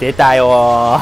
出たよ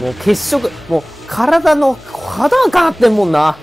もう血色、もう体の肌が変わってんもんな。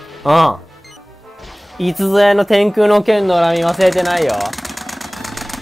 うん。いつぞやの天空の剣の恨み忘れてないよ。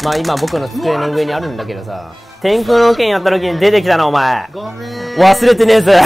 まあ今僕の机の上にあるんだけどさ。天空の剣やった時に出てきたな、お前。ごめん。忘れてねえぜ。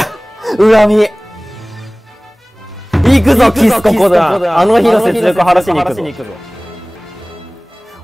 恨み。行くぞ、キスここだ。あの日の雪辱晴らしに行くぞ。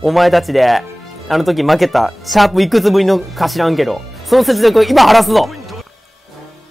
お前たちで、あの時負けた、シャープいくつぶりのか知らんけど、その雪辱を今晴らすぞ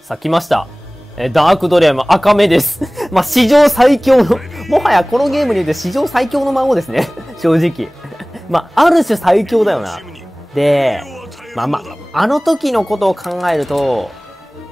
さあ、来ました。えダークドレーム赤目です。まあ、史上最強の、もはやこのゲームにおいて史上最強の孫ですね。正直。まあ、ある種最強だよな。で、まあまあ、あの時のことを考えると、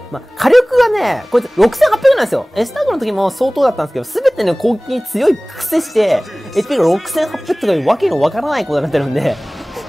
まあ、火力がね、こいつ6800なんですよ。エスターグの時も相当だったんですけど、すべての攻撃に強い癖して、HP が6800とかいうわけのわからないことになってるんで、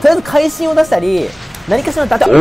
とりあえず会心を出したり、何かしらの打点、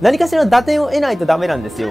何かしらの打点を得ないとダメなんですよ。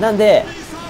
なんで、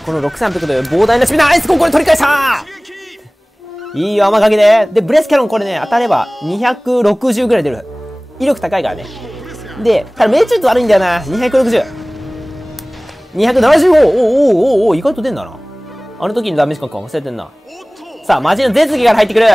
この6800という膨大な守備ナイスここで取り返したいいよ、甘かけで。で、ブレスキャノンこれね、当たれば260ぐらい出る。威力高いからね。で、ただ命中率悪いんだよな。260。275! おおおおお意外と出んだな。あの時にダメージ感か忘れてんな。さあ、マジの絶技から入ってくる。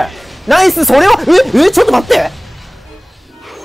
ナイスそれはええちょっと待って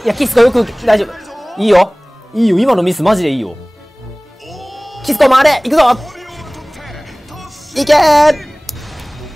いや、キスコよく、大丈夫。いいよ。いいよ。今のミスマジでいいよ。キスコ回れ行くぞいけ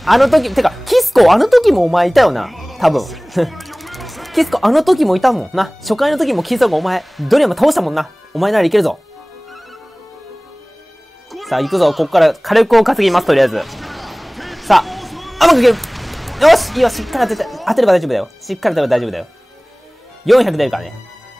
あの時、てか、キスコあの時もお前いたよな。多分。キスコ、あの時もいたもんな。初回の時もキスコがお前、ドリアム倒したもんな。お前ならいけるぞ。さあ、行くぞ。こっから火力を稼ぎます、とりあえず。さあ、甘くいける。よしいいよ、しっかり当てて、当てれば大丈夫だよ。しっかり当てれば大丈夫だよ。400出るからね。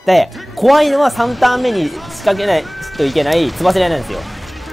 で、怖いのは3ターン目に仕掛けないといけないつばぜり合いなんですよ。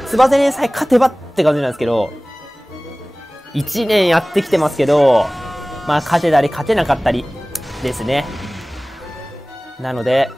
つばぜり合いさえ勝てばって感じなんですけど、1年やってきてますけど、まあ勝てたり勝てなかったりですね。なので、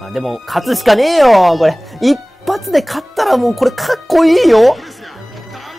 まあでも、勝つしかねえよこれ。一発で勝ったらもうこれかっこいいよ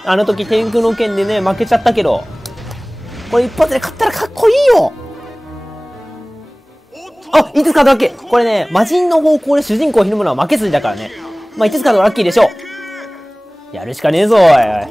あの時天空の剣でね、負けちゃったけど、これ一発で勝ったらかっこいいよあ、いつかだけ？これね、魔人の方向で主人公をひるむのは負け筋だからね。まあ、いつかのラッキーでしょう。やるしかねえぞ、おい。あ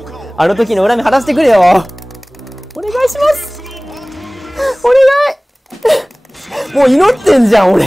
の時の恨み晴らしてくれよ。お願いしますお願いもう祈ってんじゃん、俺。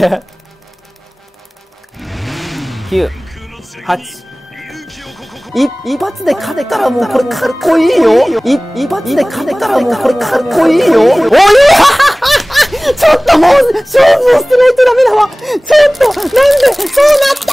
9、8、一発で勝てたらもうこれかっこいいよ。一発で勝てたらもうこれかっこいいよ。おいちょっともう勝負を捨てないとダメだわ。ちょっとなんでそうなっ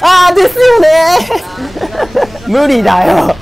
た？ああですよね。無理だよ。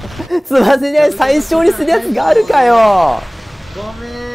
つませで最小にするやつがあるかよ。ごめん。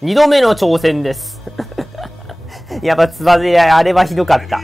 二度目の挑戦です。やっぱつばぜり合いあれはひどかった。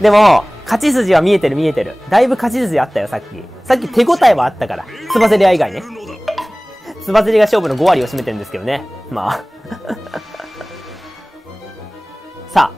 でも勝ち筋は見えてる見えてる。だいぶ勝ち筋あったよさっき。さっき手応えはあったから。つばぜり合い以外ね。つばぜりが勝負の5割を占めてるんですけどね。まあ。さあ。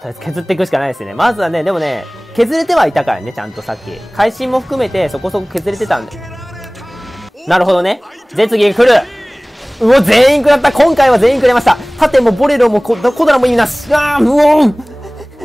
とりあえず削っていくしかないですね。まずはね、でもね、削れてはいたからね、ちゃんとさっき。会心も含めてそこそこ削れてたんで。なるほどね。絶技来る。うお、全員食らった。今回は全員食らいました。盾もボレロもココドラも意味なし。あーうお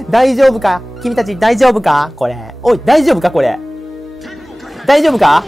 大丈夫か？君たち大丈夫か？これ。おい、大丈夫か？これ。大丈夫か？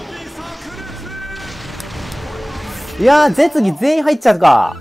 いやー、絶技全員入っちゃうか。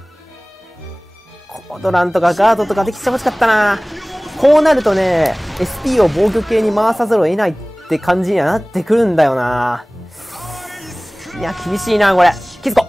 コドランとかガードとかできてほしかったな。こうなるとね、SP を防御系に回さざるを得ないって感じにはなってくるんだよな。いや、厳しいな、これ。キズコ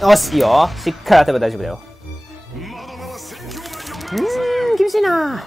よし、いいよ。しっかり当てば大丈夫だよ。うーん、厳しいな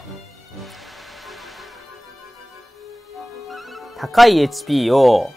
高い HP を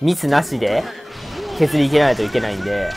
ミスなしで削り切らないといけないんで、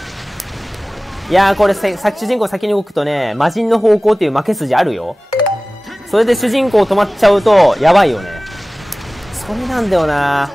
いやーこれさ、主人公先に動くとね、魔人の方向っていう負け筋あるよ。それで主人公止まっちゃうと、やばいよね。それなんだよな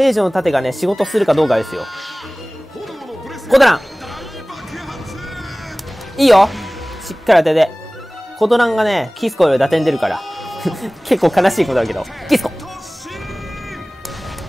聖女の盾がね、仕事するかどうかですよ。コドランいいよしっかり当てて。コトランがね、キスコより打点出るから。結構悲しいことだけど。キスコ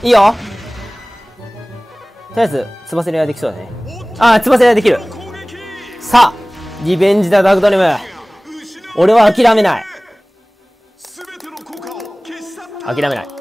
いいよとりあえず、つばせりはできそうだね。ああ、つばせりはできる。さあ、リベンジだ、ダークドリーム。俺は諦めない。諦めない。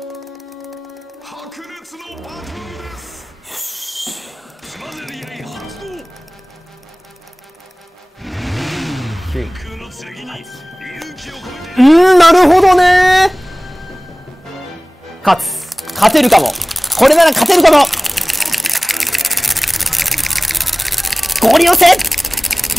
うんなるほどね。勝つ。勝てるかも。これなら勝てるかも。ゴリ押せ。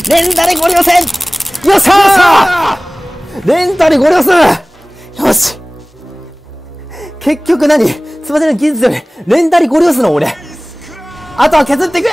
レンタルゴリ押せ。よっしゃー！レンタルゴリ押す。よし。結局何？つばての技術よりレンタルゴリ押すの俺。あとは削ってくれ。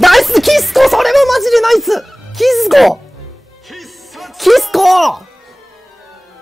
ナイス！キスコそれもマジでナイス！キスコキスコ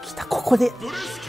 来た、ここで、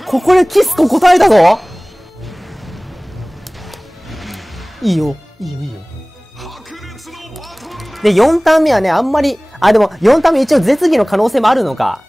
ここでキスコ答えたぞいいよ、いいよ、いいよ。で、4ターン目はね、あんまり、あ、でも、4ターン目一応絶技の可能性もあるのか。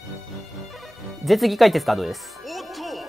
絶技解決カードです？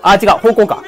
あ、違う、方向か。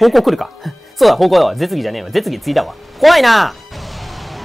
方向来るか。そうだ、方向だわ。絶技じゃねえわ。絶技ついたわ。怖いな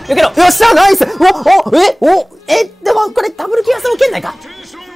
よけろよっしゃナイスおおえおえでもこれダブルキアス受けんないか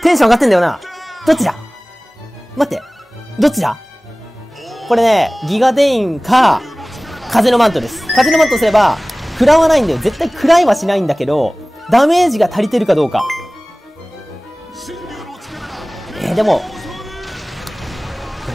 テンション上がってんだよな。どっちだ？待って。どっちだ？これね、ギガデインか、風のマントです。風のマントすれば、食らわないんだよ。絶対食らいはしないんだけど、ダメージが足りてるかどうか。えー、でも、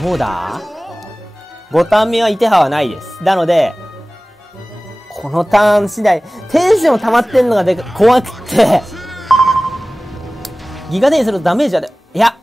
どうだ ?5 ターン目はイテハはないです。なので、このターン次第、テンション溜まってんのがで怖くって、ギガデンするとダメージはで、いや、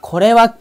これは、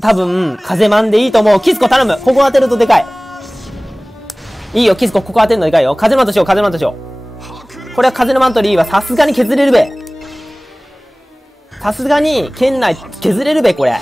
多分、風マンでいいと思う。キスコ頼むここ当てるとでかい。いいよ、キスコ、ここ当てるのでかいよ。風のマントしよう、風のマントしよう。これは風のマントでいいわ。さすがに削れるべ。さすがに、県内削れるべ、これ。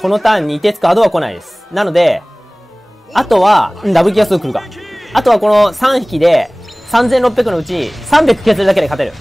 このターンに手つくアドは来ないです。なので、あとは、ダブルキアス来るか。あとはこの3匹で、3600のうち300削るだけで勝てる。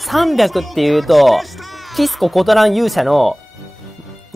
300っていうと、キスココトラン勇者の、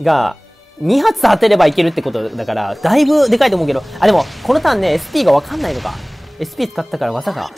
が、2発当てればいけるってことだから、だいぶでかいと思うけど、あ、でも、このターンね、SP がわかんないのか。SP 使ったから技が、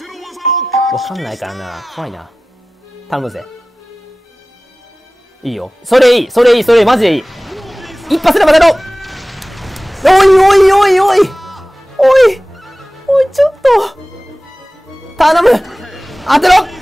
わかんないからな。怖いな。頼むぜ。いいよ。それいいそれいいそれいいマジでいい一発でまたろおいおい当てろ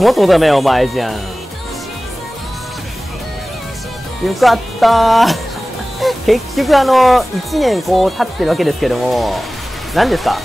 んいっとどめお前じゃんよかった 結局あの1年こう経ってるわけですけども何ですか？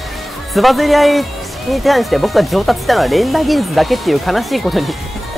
つばぜり合いに対して僕が上達したのは連打技術だけっていう悲しいことに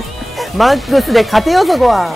マックスで勝てよそこは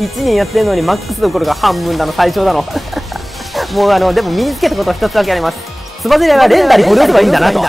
1年やってるのにマックスどころか半分だの最小だの もうあの、でも身につけたことは一つだけあります。つばぜりはレンダリゴリ押せばいいんだなと。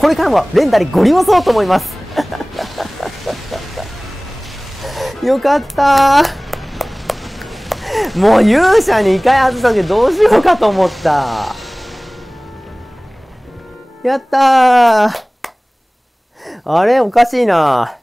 これからもレンダリゴリ押そうと思います。よかった。もう勇者に一回外したけどどうしようかと思った。やったあれおかしいな。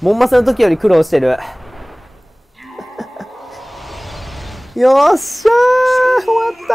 モンマスの時より苦労してる。よっしゃー。終わった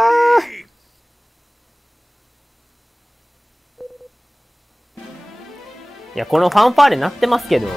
いや、このファンファーレ鳴ってますけど、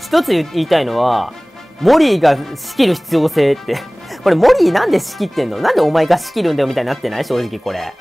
一つ言いたいのは、モリーが仕切る必要性って。これモリーなんで仕切ってんの？なんでお前が仕切るんだよみたいになってない？正直これ。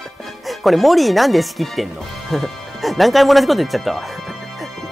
これモリーなんで仕切ってんの？何回も同じこと言っちゃったわ。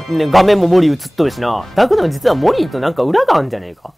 ね、画面もモリー映っとるしな。だけど実はモリーとなんか裏があるんじゃねえか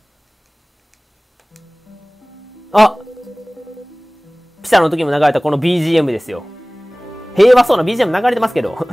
あピサの時も流れたこの BGM ですよ。平和そうな BGM 流れてますけど。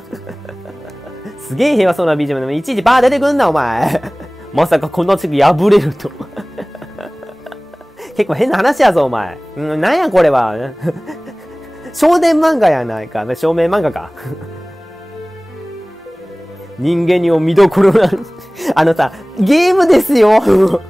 すげえ平和そうな BGM でもいちいちバー出てくんな、お前。まさかこんな次破れると。結構変な話やぞ、お前。うん、なんやこれは。少年漫画やないか。少年漫画か。人間にも見どころなる。あのさ、ゲームですよ。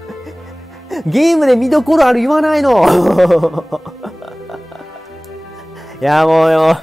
ゲームで見どころある言わないの。いや、もうよ、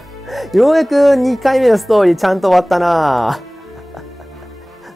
ようやく2回目のストーリーちゃんと終わったな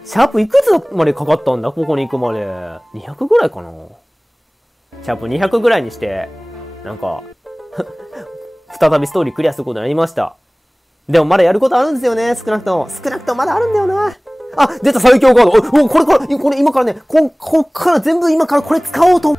シャープいくつまでかかったんだ？ここに行くまで。200ぐらいかなシャープ200ぐらいにして、なんか 再びストーリークリアすることになりました。でもまだやることあるんですよね、少なくとも。少なくともまだあるんだよな。あ、出た最強カード。お、おこれこれ、これ今からね、こ、こっから全部今からこれ使おうと。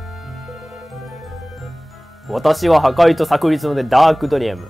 私は破壊と炸裂のでダークドリアム。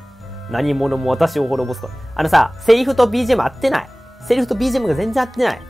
何者も私を滅ぼすと。あのさ、セリフと BGM 合ってない。セリフと BGM が全然合ってない。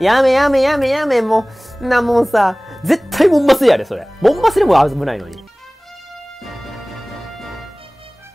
やめやめやめやめ、もう、なもんさ、絶対ボンバスやで、それ。ボンバスでも危ないのに。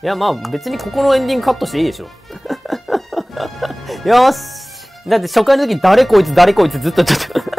いや、まあ別にここのエンディングカットしていいでしょ。よし。だって初回の時誰こいつ誰こいつずっとちょっと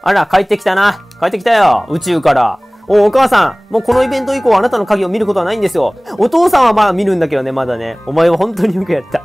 あら、帰ってきたな。帰ってきたよ。宇宙から。お、お母さん。もうこのイベント以降あなたの鍵を見ることはないんですよ。お父さんはまあ見るんだけどね、まだね。お前は本当によくやった。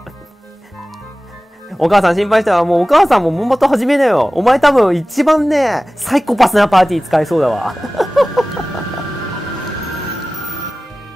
お母さん心配したわ。もうお母さんももまと始めなよ。お前多分一番ね、サイコパスなパーティー使えそうだわ。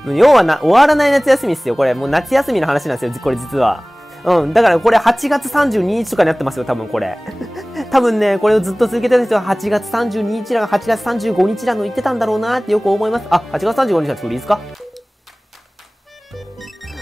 要はな、終わらない夏休みっすよ。これ、もう夏休みの話なんですよ。これ実は。うん。だからこれ8月32日とかになってますよ。多分これ。多分ね、これをずっと続けてた人は8月32日らが8月35日らの言ってたんだろうなってよく思います。あ、8月35日は作りですか？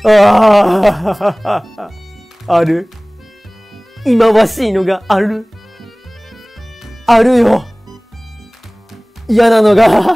ああ、ある？忌まわしいのがある。あるよ。嫌なのが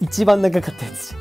一番長かったやつ。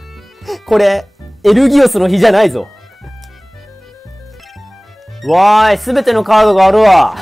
これ、エルギオスの日じゃないぞ。わーい、すべてのカードがあるわ。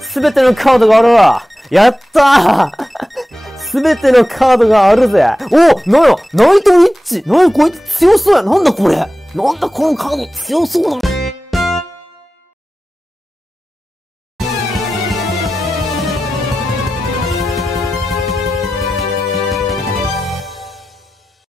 すべてのカードがあるわ。やったーすべてのカードがあるぜ。おなんやナイトウィッチなにこいつ強そうや。なんだこれなんだこのカード強そうだ